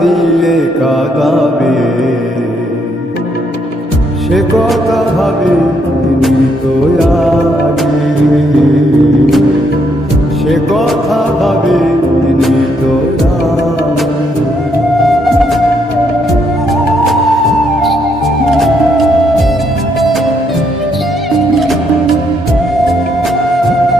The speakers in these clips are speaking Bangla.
বিরহ কাদাবে। সে কথা ভাবে তো আগে।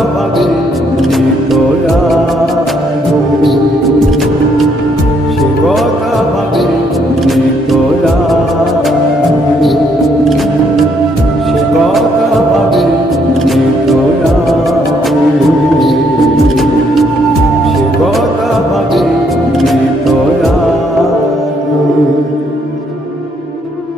কথা